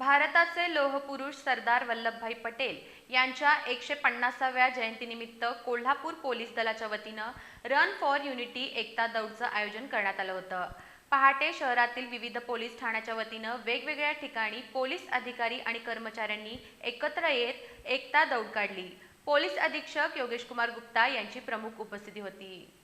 भारताचे लोहपुरुष सरदार वल्लभभाई पटेल यांच्या एकशे पन्नासाव्या जयंतीनिमित्त कोल्हापूर पोलीस दलाच्या वतीनं रन फॉर युनिटी एकता दौडचं आयोजन करण्यात आलं होतं. पहाटे शहरातील विविध पोलीस ठाण्याच्या वतीनं वेगवेगळ्या ठिकाणी पोलीस अधिकारी आणि कर्मचाऱ्यांनी एकत्र येत एकता दौड काढली. पोलीस अधीक्षक योगेश कुमार गुप्ता यांची प्रमुख उपस्थिती होती.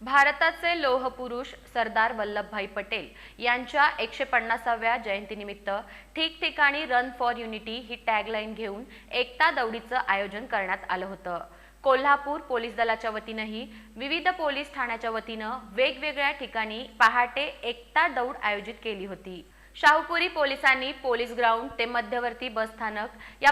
भारताचे लोहपुरुष सरदार वल्लभभाई पटेल यांच्या एकशे पन्नासाव्या जयंतीनिमित्त ठिकठिकाणी रन फॉर युनिटी ही टॅगलाईन घेऊन एकता दौडीचं आयोजन करण्यात आलं होतं. कोल्हापूर पोलीस दलाच्या वतीनंही विविध पोलीस ठाण्याच्या वतीनं वेगवेगळ्या ठिकाणी पहाटे एकता दौड आयोजित केली होती. शाहूपुरी पोलिसांनी पोलीस ग्राउंड ते मध्यवर्ती बस स्थानक या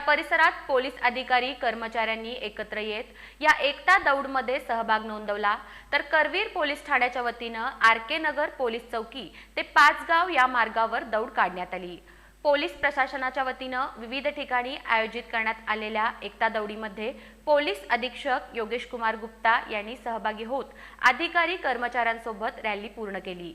परिसरात पोलीस अधिकारी कर्मचाऱ्यांनी एकत्र येत या एकता दौडमध्ये सहभाग नोंदवला. तर करवीर पोलीस ठाण्याच्या वतीनं आर के नगर पोलीस चौकी ते पाचगाव या मार्गावर दौड काढण्यात आली. पोलीस प्रशासनाच्या वतीनं विविध ठिकाणी आयोजित करण्यात आलेल्या एकता दौडीमध्ये पोलीस अधीक्षक योगेश कुमार गुप्ता यांनी सहभागी होत अधिकारी कर्मचाऱ्यांसोबत रॅली पूर्ण केली.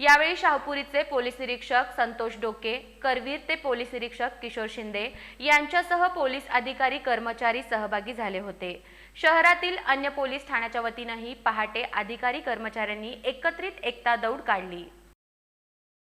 यावेळी शाहपुरीचे पोलीस निरीक्षक संतोष डोके करवीर ते पोलीस निरीक्षक किशोर शिंदे यांच्यासह पोलीस अधिकारी कर्मचारी सहभागी झाले होते. शहरातील अन्य पोलीस ठाण्याच्या वतीनंही पहाटे अधिकारी कर्मचाऱ्यांनी एकत्रित एकता दौड काढली.